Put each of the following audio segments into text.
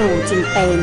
รูจึงเป็น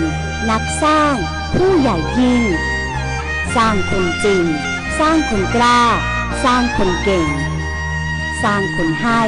นักสร้างผู้ใหญ่ยิ่ง สร้างคนจริง สร้างคนกล้า สร้างคนเก่ง สร้างคนให้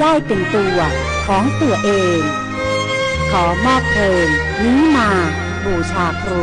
ได้เป็นตัวของตัวเอง ขอมอบเพลงนี้มาบูชาครู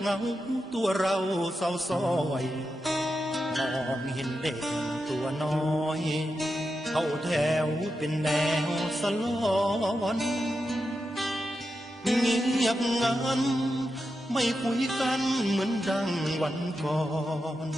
เงียบเหงาตัวเราเศร้าซ้อยมองเห็นเด็กตัวน้อย เข้าแถวเป็นแนวสลอนเงียบงันไม่คุยกันเหมือนดังวันก่อน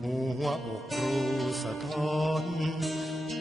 หัวอกครูสะท้อน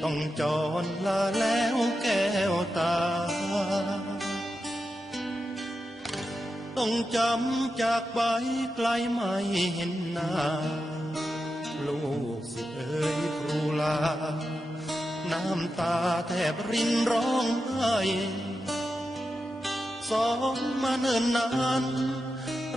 ต้องจรลาแล้วแก้วตา ต้องจำจากไปไกลไม่เห็นหน้า ลูกสิเอ๋ยครูลา น้ำตาแทบรินร้องไห้สองมาเนิ่นนาน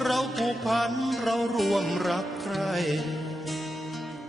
เราผูกพันเราร่วมรักใคร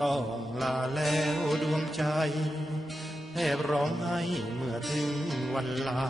ต้องลาแล้วดวงใจ แทบร้องไห้เมื่อถึงวันลา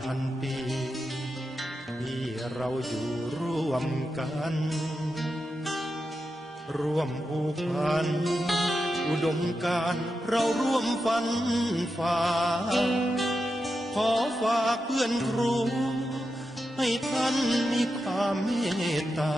นนานปี ที่เราอยู่ร่วมกัน ร่วมผูกพัน อุดมการเราร่วมฝันฝ่า ขอฝากเพื่อนครู ให้ท่านมีความเมตตา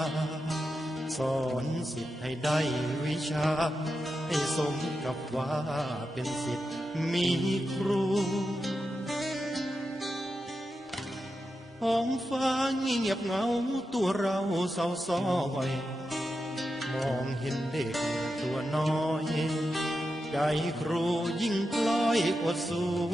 สอนสิทธิ์ให้ได้วิชา ให้สมกับว่าเป็นสิทธิ์มีครู ท้องฟ้าเงียบเงาตัวเราเศร้าซ้อย มองเห็นเด็กตัวน้อยใจครูยิ่งปล่อยอดสูง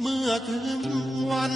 เมื่อถึงวัน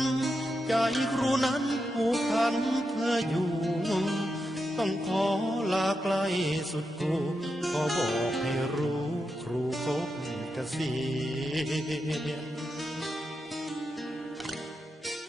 ใจครูนั้นผูกพันเธออยู่ ต้องขอลาไกลสุดกูขอบอกให้รู้ครูพบเกษียณ